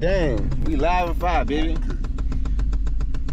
Dang, we live and fire, baby.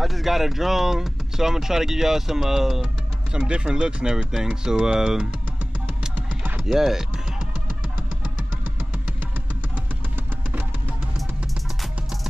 I just got a drone, so I'm gonna try to give y'all some uh some different looks and everything. So uh, yeah.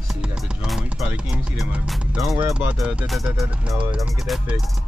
See, got the drone. You probably can't even see that motherfucker. Don't worry about the, the, the, the, the no. I'm gonna get that fixed.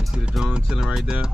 You see the drone chilling right there.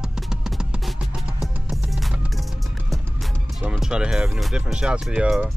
So I'm gonna try to have you know different shots for y'all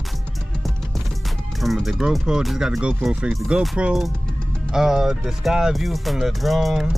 from the GoPro. Just got the GoPro fixed. The GoPro, uh, the sky view from the drone.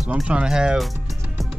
So I'm trying to have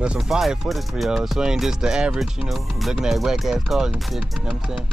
some fire footage for y'all. So ain't just the average, you know, looking at whack ass cars and shit. You know what I'm saying?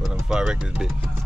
But I'm fire wreck this bitch.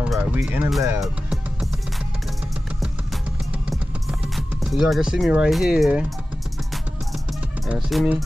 All right, we in the lab. So y'all can see me right here. Y'all see me?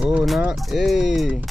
Oh, no, hey.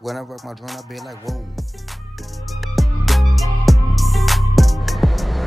When I work my drone, I be like, whoa.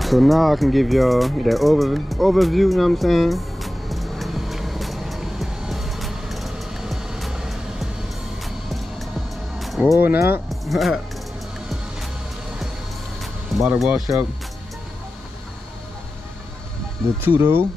So now I can give y'all that over, overview, you know what I'm saying? Whoa, now. Bottle wash up. The Tudo.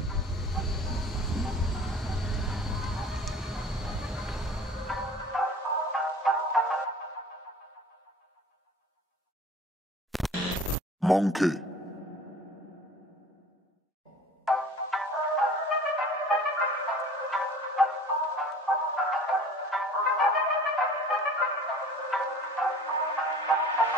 Monkey.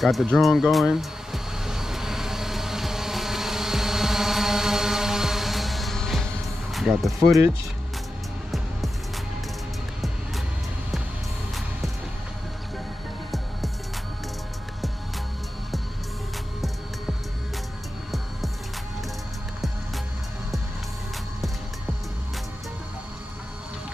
Got the drone going. Got the footage.